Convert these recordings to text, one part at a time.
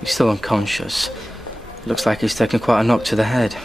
He's still unconscious. Looks like he's taken quite a knock to the head.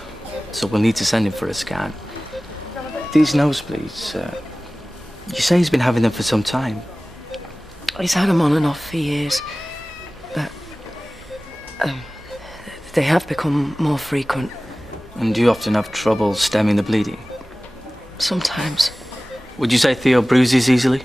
So we'll need to send him for a scan. These nosebleeds, uh, you say he's been having them for some time. He's had them on and off for years. But um, they have become more frequent. And do you often have trouble stemming the bleeding? Sometimes. Would you say Theo bruises easily?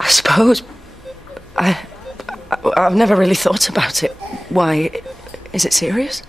I suppose. I, I, I've never really thought about it. Why? Is it serious?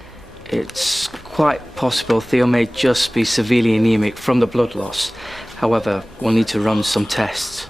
It's quite possible Theo may just be severely anemic from the blood loss. However, we'll need to run some tests.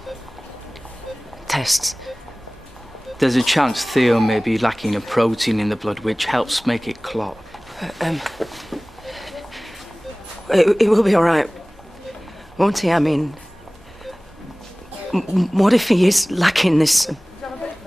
Tests? There's a chance Theo may be lacking a protein in the blood which helps make it clot. Uh, um, it, it will be all right, won't he? I mean, what if he is lacking this?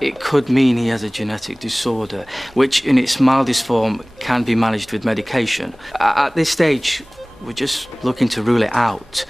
It could mean he has a genetic disorder, which in its mildest form can be managed with medication. At this stage, we're just looking to rule it out.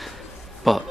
But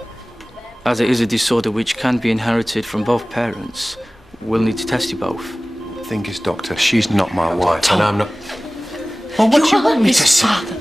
as it is a disorder which can be inherited from both parents, we'll need to test you both. Thing is, Doctor, she's not my wife, Tom. and I'm not. Well, what do you want me his to say?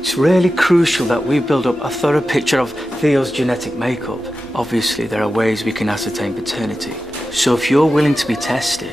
Father. It's really crucial that we build up a thorough picture of Theo's genetic makeup. Obviously, there are ways we can ascertain paternity. So if you're willing to be tested,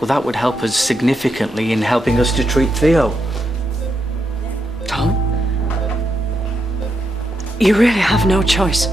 well, that would help us significantly in helping us to treat Theo. Tom? You really have no choice.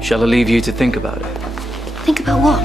Shall I leave you to think about it? Think about what?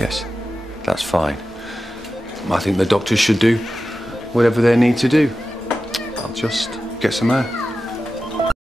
Yes, that's fine. I think the doctors should do whatever they need to do. I'll just get some air.